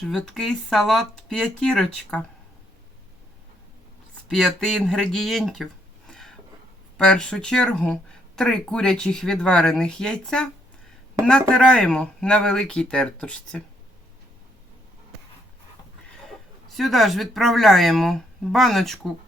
Швидкий салат п'ятірочка. З п'яти інгредієнтів. В першу чергу три курячих відварених яйця натираємо на великій тертушці. Сюди ж відправляємо баночку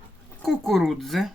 кукурудзи.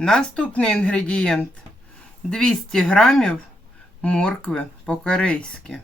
Наступний інгредієнт 200 грамів моркви по-корейськи.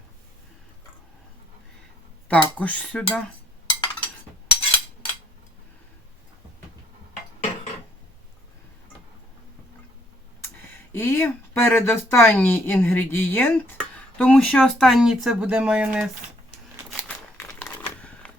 Також сюди. І передостанній інгредієнт, тому що останній це буде майонез.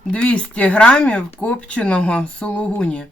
200 грамів копченого сулугуні.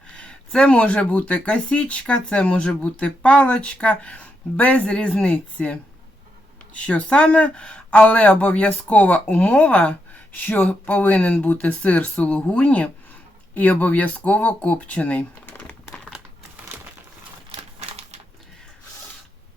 Це може бути косічка, це може бути палочка, без різниці. Що саме, але обов'язкова умова, що повинен бути сир сулугуні і обов'язково копчений.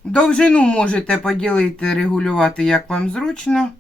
Довжину можете поділити, регулювати, як вам зручно.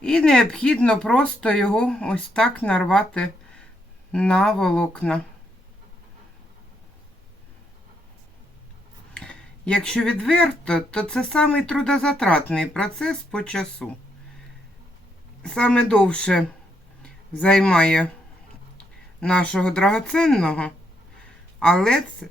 І необхідно просто його ось так нарвати на волокна. Якщо відверто, то це самий трудозатратний процес по часу. Саме довше займає нашого драгоценного, але це,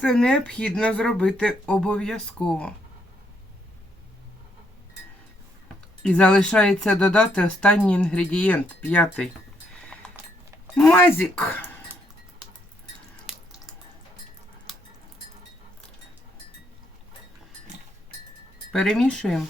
це необхідно зробити обов'язково. І залишається додати останній інгредієнт, п'ятий. Мазік. Перемішуємо.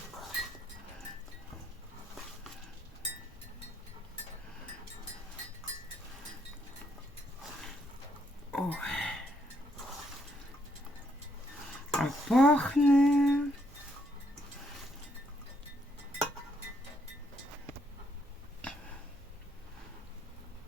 Пахне.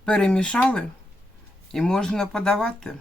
Перемішали і можна подавати.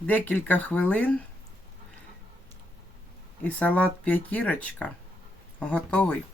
Декілька хвилин і салат п'ятірочка готовий.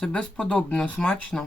Це безподобно смачно.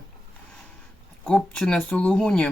Копчене сулугуні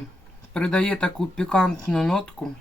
придає таку пікантну нотку.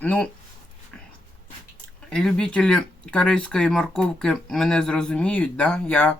Ну, любителі корейської морковки мене зрозуміють, да? Я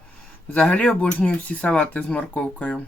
взагалі обожнюю всі салати з морковкою.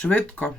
Швидко,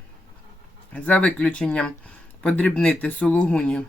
за виключенням подрібнити сулугуні.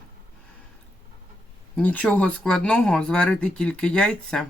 Нічого складного, зварити тільки яйця.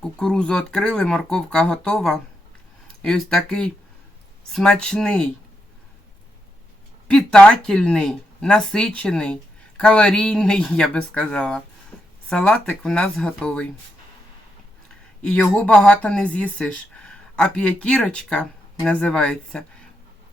Кукурузу відкрили, морковка готова. І ось такий смачний, питательний, насичений, калорійний, я би сказала. Салатик у нас готовий. І його багато не з'їсиш. А п'ятірочка називається.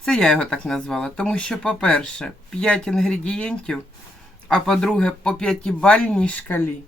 Це я його так назвала, тому що, по-перше, 5 інгредієнтів, а по-друге, по 5-бальній шкалі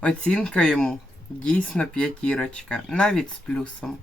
оцінка йому дійсно п'ятірочка, навіть з плюсом.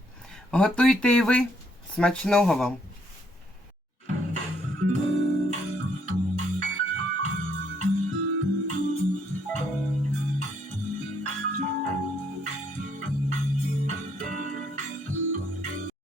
Готуйте і ви. Смачного вам!